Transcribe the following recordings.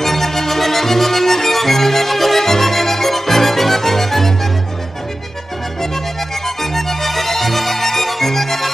Thank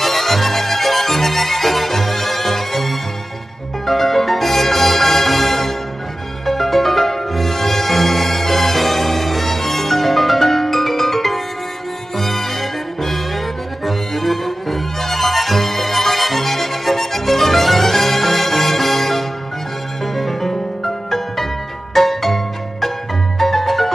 you.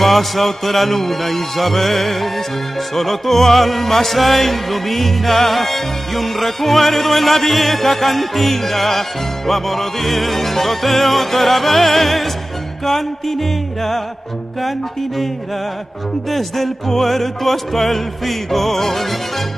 Pasa otra luna y sabes, solo tu alma se ilumina y un recuerdo en la vieja cantina va mordiéndote otra vez cantinera, cantinera, desde el puerto hasta el figón.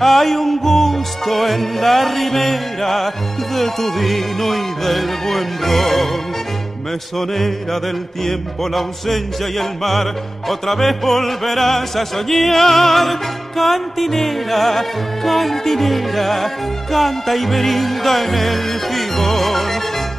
Hay un gusto en la ribera de tu vino y del buen ron. Mesonera del tiempo, la ausencia y el mar, otra vez volverás a soñar. Cantinera, cantinera, canta y brinda en el figón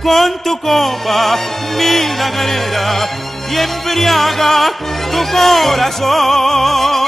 con tu copa milagrera y embriaga tu corazón.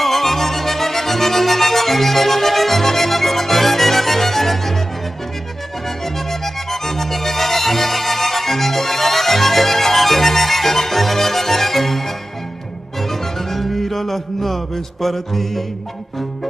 Naves para ti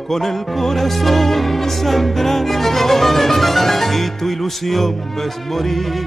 con el corazón sangrando y tu ilusión ves morir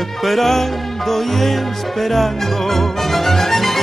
esperando y esperando.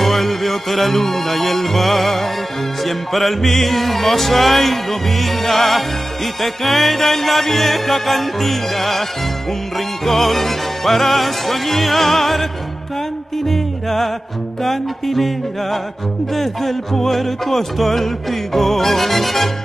Vuelve otra luna y el mar siempre el mismo se ilumina y te queda en la vieja cantina un rincón para soñar cantinera, cantinera, desde el puerto hasta el pigón.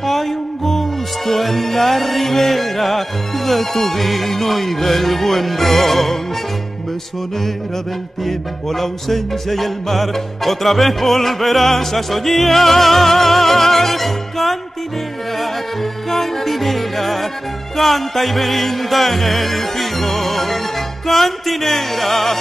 Hay un gusto en la ribera de tu vino y del buen ron. Mesonera del tiempo, la ausencia y el mar, otra vez volverás a soñar. Cantinera, cantinera, canta y brinda en el pigón cantinera,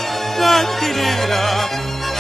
cantinera,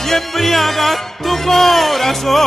y embriaga tu corazón.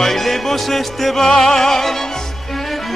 bailemos este vals.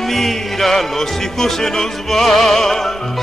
Mira, los hijos se nos van.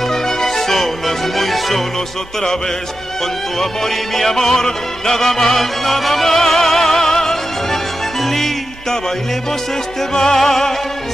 Solos, muy solos otra vez, con tu amor y mi amor, nada más, nada más. Linda, bailemos este vals.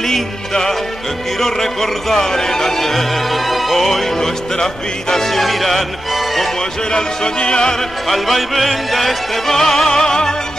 Linda, te quiero recordar el ayer. Hoy nuestras vidas se unirán, como ayer al soñar, al vaivén de este vals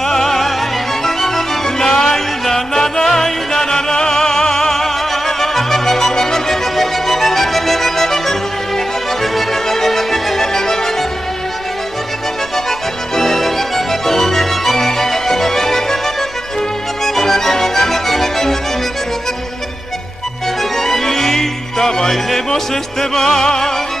bailemos este baile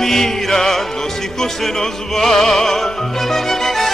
Mira, los hijos se nos van.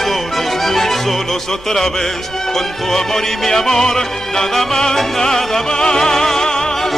Solos, muy solos otra vez, con tu amor y mi amor, nada más, nada más.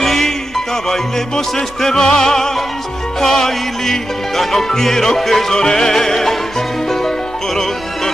Linda, bailemos este vals. Ay, linda, no quiero que llores.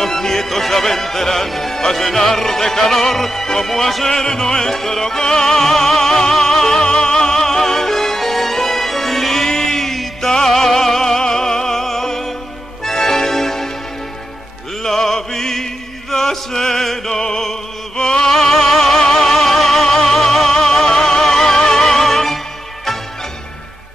Los nietos ya vendrán a llenar de calor como ayer nuestro hogar. Lita, la vida se nos va.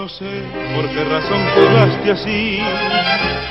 No sé por qué razón jugaste así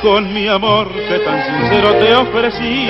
con mi amor que tan sincero te ofrecí.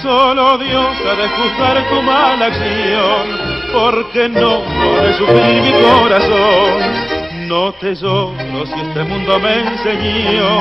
Solo Dios ha de juzgar tu mala acción, porque no puede sufrir mi corazón. No te lloro si este mundo me enseñó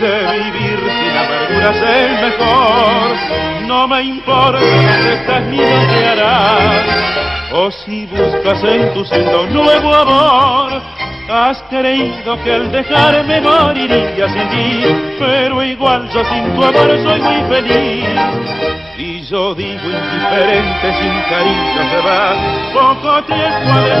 que vivir sin amarguras es mejor. No me importa si estás ni no te harás. O si buscas en tu seno un nuevo amor, has creído que al dejarme moriría sin ti, pero igual yo sin tu amor soy muy feliz. Yo digo indiferente, sin cariño se va, poco tiempo de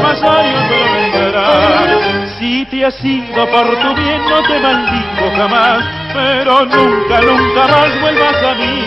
pasar y otro vendrá. Si te has ido por tu bien no te maldigo jamás, pero nunca, nunca más vuelvas a mí.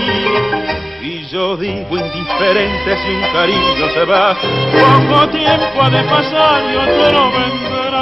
Y yo digo indiferente si un cariño se va, poco tiempo ha de pasar y otro vendrá.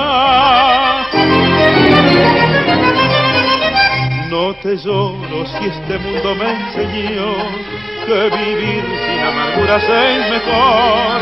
No te lloro si este mundo me enseñó que vivir sin amarguras es mejor.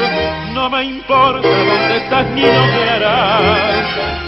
No me importa dónde estás ni lo que harás.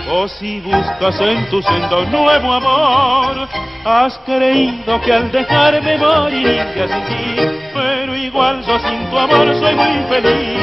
O si buscas en tu senda un nuevo amor, has creído que al dejarme moriría sin ti, pero igual yo sin tu amor soy muy feliz.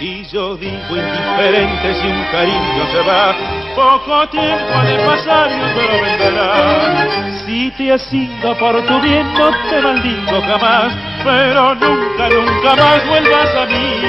Y yo digo indiferente si un cariño se va, poco tiempo ha de pasar y otro vendrá. Si te has ido por tu bien no te maldigo jamás, pero nunca, nunca más vuelvas a mí.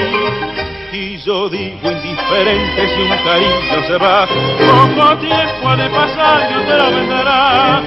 Y yo digo indiferente si un cariño se va, poco tiempo ha de pasar y otro vendrá.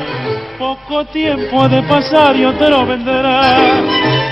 Poco tiempo ha de pasar y otro vendrá.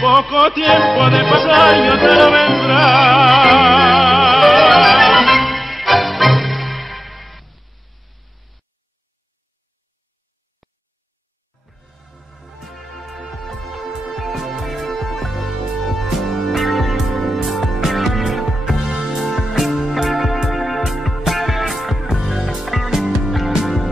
Poco tiempo ha de pasar y otro vendrá.